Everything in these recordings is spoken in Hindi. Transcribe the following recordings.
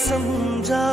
समझा,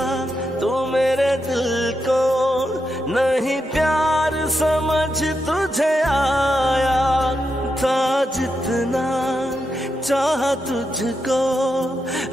तू मेरे दिल को नहीं प्यार समझ तुझे आया। था जितना चाह तुझको,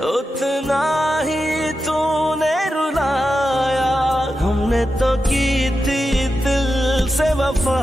उतना ही तूने रुलाया। हमने तो की थी दिल से वफा,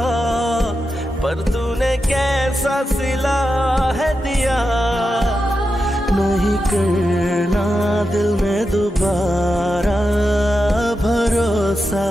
पर तूने कैसा सिला है दिया। नहीं करना दिल में दोबारा भरोसा।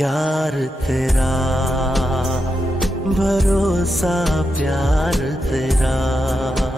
यार तेरा भरोसा प्यार तेरा।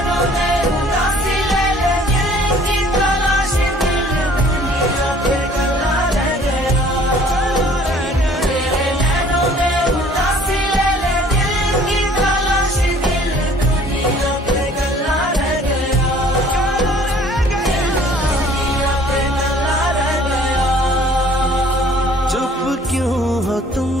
हो तुम,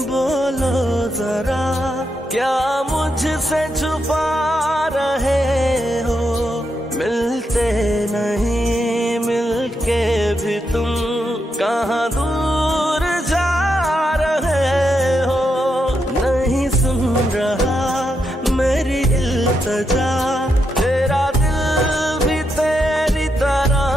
बोलो जरा, क्या मुझसे छुपा रहे हो? मिलते नहीं, मिलके भी तुम कहाँ दूर जा रहे हो? नहीं सुन रहा मेरी इल्तजा।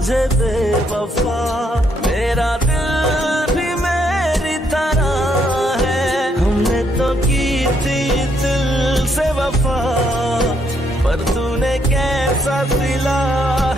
तुझे बेवफा, मेरा दिल भी मेरी तरह है। हमने तो की थी दिल से वफा, पर तूने कैसा सिला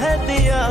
है दिया।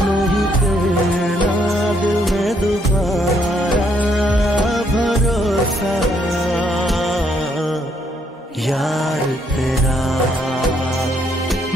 नहीं करना दिल में दोबारा भरोसा, यार तेरा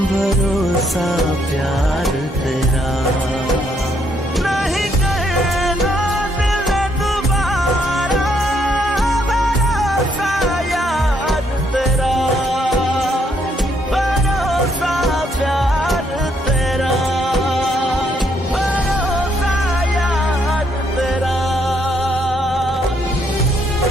भरोसा। प्यार तेरा।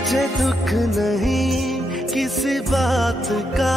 मुझे दुख नहीं किसी बात का?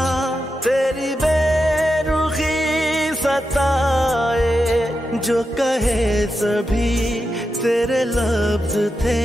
तेरी बेरुखी सताए जो कहे सभी तेरे लफ्ज थे।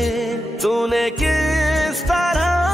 तूने किस तरह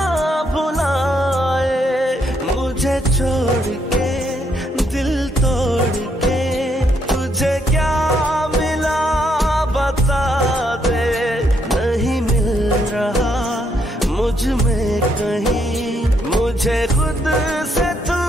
कहीं। मुझे खुद से तू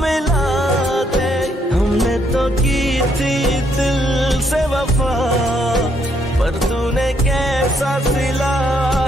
मिला दे। हमने तो की थी दिल से वफा, पर तूने कैसा सिला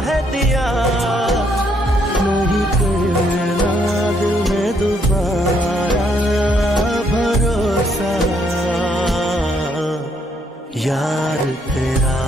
है दिया। नहीं करना दिल में दोबारा भरोसा, यार तेरा।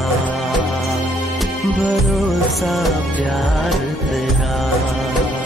भरोसा प्यार तेरा।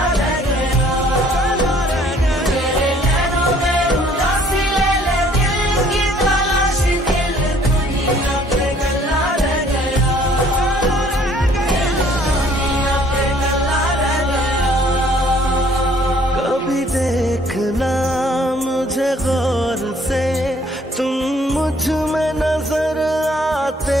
मुझमें नज़र आते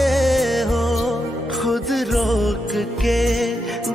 हो, खुद रोक के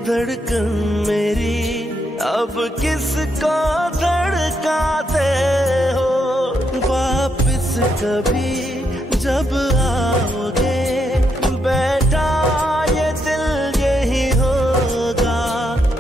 धड़कन मेरी। अब किसको धड़काते हो? वापस कभी जब आओगे बेटा ये दिल यही होगा।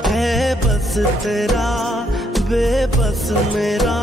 है बस तेरा, बेबस मेरा,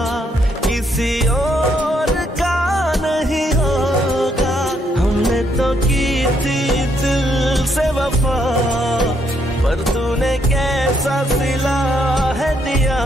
किसी और थी दिल से वफा, पर तूने कैसा सिला है दिया?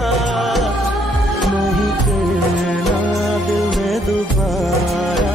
नहीं करना दिल में दोबारा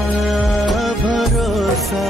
भरोसा।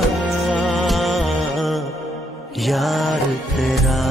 यार तेरा,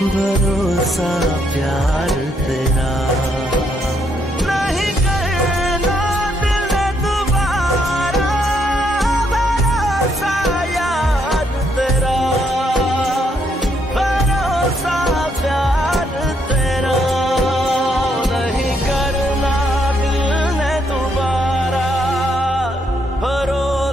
भरोसा प्यार तेरा।